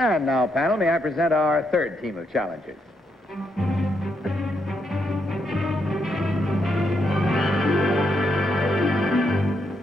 And now, panel, may I present our third team of challengers?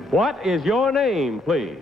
What is your name, please?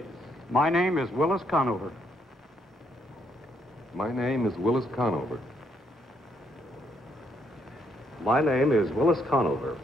My name is Willis Conover. My name is Willis Conover. My name is Willis Conover.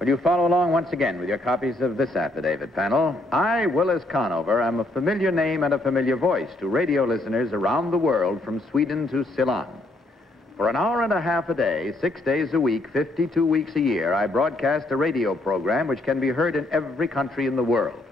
Will you follow along once again with your copies of this affidavit, panel? I, Willis Conover, am a familiar name and a familiar voice to radio listeners around the world from Sweden to Ceylon. For an hour and a half a day, six days a week, 52 weeks a year, I broadcast a radio program which can be heard in every country in the world.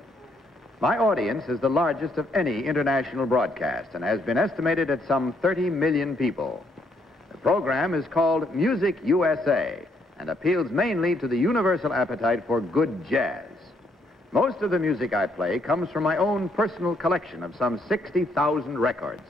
My audience is the largest of any international broadcast and has been estimated at some 30 million people. The program is called Music USA and appeals mainly to the universal appetite for good jazz. Most of the music I play comes from my own personal collection of some 60,000 records.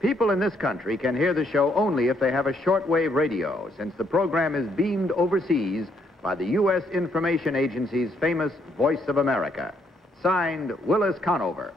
People in this country can hear the show only if they have a shortwave radio, since the program is beamed overseas by the U.S. Information Agency's famous Voice of America. Signed, Willis Conover.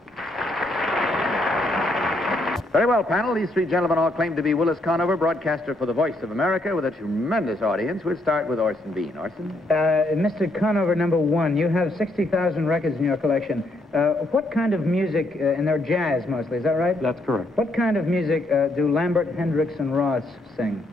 Very well, panel. These three gentlemen all claim to be Willis Conover, broadcaster for the Voice of America, with a tremendous audience. We'll start with Orson Bean. Orson? Uh, Mr. Conover, number one, you have 60,000 records in your collection. Uh, what kind of music, uh, and they're jazz mostly, is that right? That's correct. What kind of music uh, do Lambert, Hendricks, and Ross sing?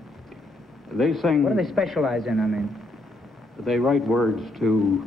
They sing, What do they specialize in, I mean? they write words to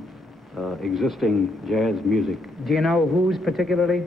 uh, existing jazz music. Do you know whose particularly?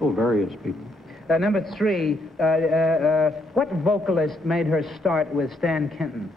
Oh, various people. Uh, number three, uh, uh, uh, what vocalist made her start with Stan Kenton?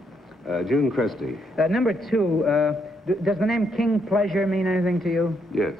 Uh, June Christy. Uh, number two, uh, d- does the name King Pleasure mean anything to you? Yes.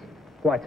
What?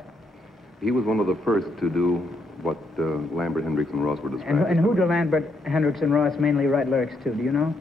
He was one of the first to do what uh, Lambert, Hendricks, and Ross were And, describing. and who do Lambert, Hendricks, and Ross mainly write lyrics to? Do you know?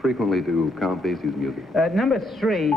Frequently to Count Basie's music. Uh, number three,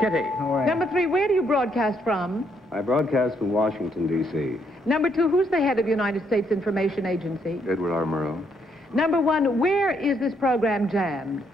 Kitty. all right. Number three, where do you broadcast from? I broadcast from Washington, D.C. Number two, who's the head of United States Information Agency? Edward R. Murrow. Number one, where is this program jammed?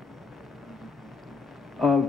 Uh,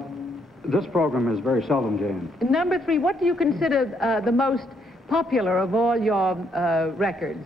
this program is very seldom jammed. Number three, what do you consider uh, the most popular of all your uh, records?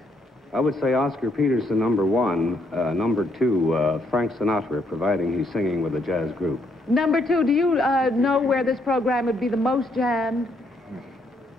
I would say Oscar Peterson, number one. Uh, number two, uh, Frank Sinatra, providing he's singing with a jazz group. Number two, do you uh, know where this program would be the most jammed?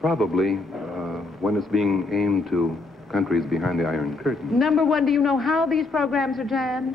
Probably uh, when it's being aimed to countries behind the Iron Curtain. Number one, do you know how these programs are jammed?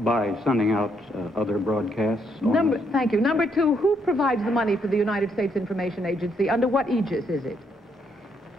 By sending out uh, other broadcasts. Number, this. thank you. Number two, who provides the money for the United States Information Agency? Under what aegis is it?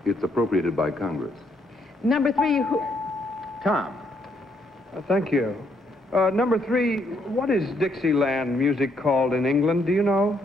It's appropriated by Congress. Number three, who... Tom. Uh, thank you. Uh, number three, what is Dixieland music called in England? Do you know?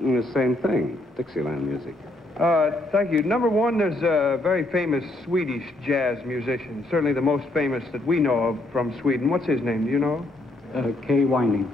Mm, the same thing, Dixieland music. Uh, thank you. Number one, there's a very famous Swedish jazz musician, certainly the most famous that we know of from Sweden. What's his name? Do you know? Uh, Kai Winding.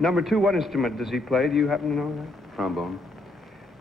Number two, what instrument does he play? Do you happen to know Trombone.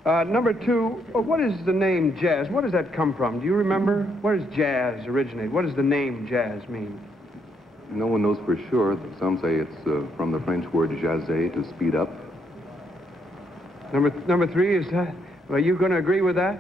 that? Uh, number two, uh, what is the name jazz? What does that come from? Do you remember? Where does jazz originate? What does the name jazz mean? No one knows for sure. Some say it's uh, from the French word jaser, to speed up. Number, number three, is that, are you going to agree with that?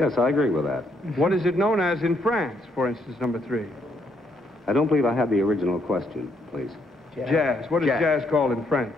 Yes, I agree with that. What is it known as in France, for instance, number three? I don't believe I had the original question, please. Jazz. What is Jazz. jazz called in French?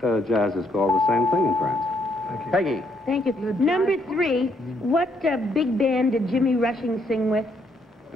Uh, jazz is called the same thing in France. Thank you. Peggy. Thank you. Number three, what uh, big band did Jimmy Rushing sing with?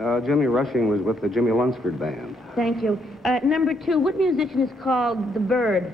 Uh, Jimmy Rushing was with the Jimmy Lunceford Band. Thank you. Uh, number two, what musician is called The Bird?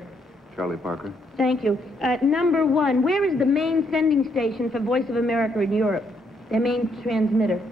Charlie Parker. Thank you. Uh, number one, where is the main sending station for Voice of America in Europe? Their main transmitter.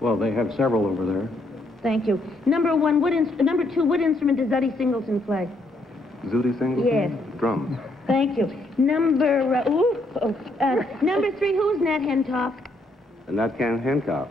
Well, they have several over there. Thank you. Number one, what number two, what instrument does Eddie Singleton play? Zutty Singleton? Yes. Drums. Thank you. Number, uh, ooh, oh, uh, number three, who's Nat Hentoff? And that Ken Hancock.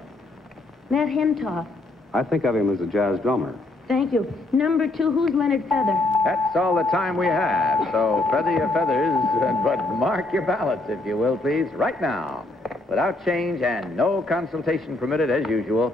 Nat Hentoff. I think of him as a jazz drummer. Thank you. Number two, who's Leonard Feather? That's all the time we have. So feather your feathers, but mark your ballots, if you will, please, right now. Without change and no consultation permitted, as usual.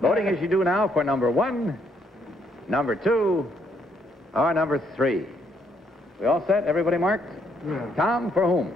Voting as you do now for number one, number two, or number three. We all set? Everybody marked? Yeah. Tom, for whom?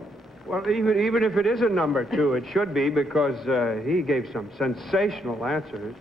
Well, even, even if it is a number two, it should be because uh, he gave some sensational answers.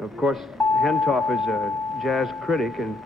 Of course, Hentoff is a jazz critic, and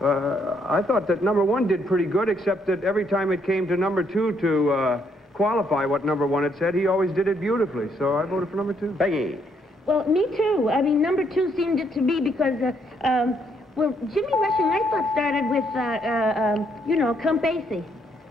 uh, I thought that number one did pretty good, except that every time it came to number two to uh, qualify what number one had said, he always did it beautifully. So I voted for number two. Peggy. Well, me too. I mean, number two seemed it to be because, uh, um, well, Jimmy Rushing, I thought, started with, uh, uh, um, you know, Count Basie.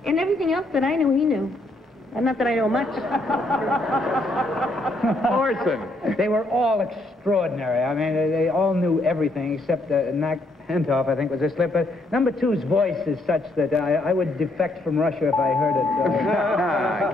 And everything else that I knew, he knew. Uh, not that I know much. Orson. They were all extraordinary. I mean, they, they all knew everything except uh, Mac Hentoff, I think, was a slip. But number two's voice is such that I, I would defect from Russia if I heard it. So.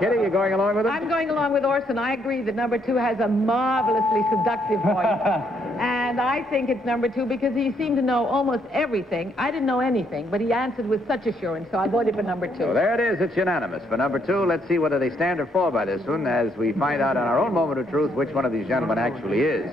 Kitty, you going along with it? I'm going along with Orson. I agree that number two has a marvelously seductive voice. and I think it's number two because he seemed to know almost everything. I didn't know anything, but he answered with such assurance, so I voted for number two. So there it is. It's unanimous. For number two, let's see whether they stand or fall by this one as we find out on our own moment of truth which one of these gentlemen actually is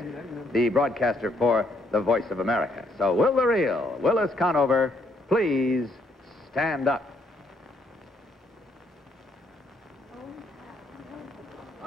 the broadcaster for the Voice of America. So will the real Willis Conover please stand up?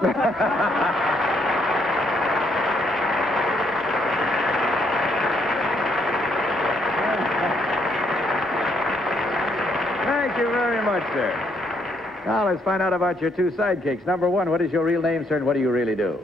Thank you very much, sir. Now let's find out about your two sidekicks. Number one, what is your real name, sir, and what do you really do?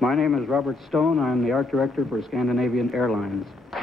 My name is Robert Stone. I'm the art director for Scandinavian Airlines.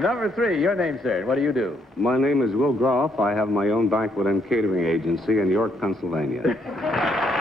Number three, your name, sir, and what do you do? My name is Will Groff. I have my own banquet and catering agency in York, Pennsylvania.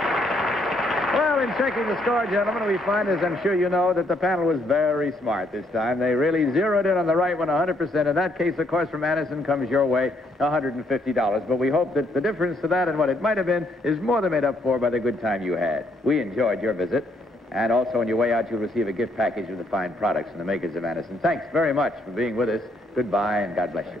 Well, in checking the score, gentlemen, we find, as I'm sure you know, that the panel was very smart this time. They really zeroed in on the right one 100%. In that case, of course, from Anacin comes your way $150. But we hope that the difference to that and what it might have been is more than made up for by the good time you had. We enjoyed your visit. And also, on your way out, you'll receive a gift package of the fine products from the makers of Anacin. Thanks very much for being with us. Goodbye, and God bless you.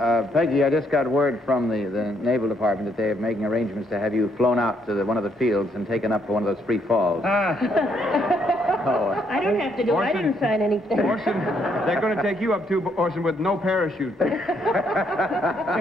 Uh, Peggy, I just got word from the, the Naval Department that they are making arrangements to have you flown out to the, one of the fields and taken up for one of those free falls. Ah, oh, I don't have to do it. I didn't sign anything. Orson, they're going to take you up too, Orson, with no parachute. if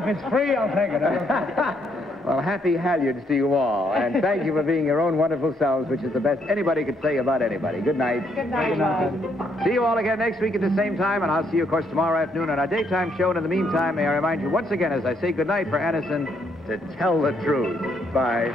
it's free, I'll take it. I don't- well, happy halyards to you all. And thank you for being your own wonderful selves, which is the best anybody could say about anybody. Good night. Good night, Bob. See you all again next week at the same time, and I'll see you, of course, tomorrow afternoon on our daytime show. And in the meantime, may I remind you once again, as I say goodnight for Anacin, to tell the truth. Bye.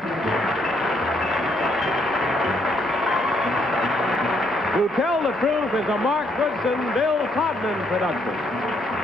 To Tell the Truth is a Mark Goodson, Bill Todman production.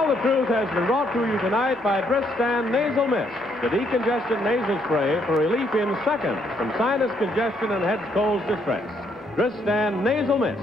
To Tell the Truth has been brought to you tonight by Dristan Nasal Mist, the decongestant nasal spray for relief in seconds from sinus congestion and head cold distress. Dristan Nasal Mist.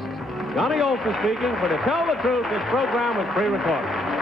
Johnny Olson speaking for To Tell the Truth. This program was pre-recorded.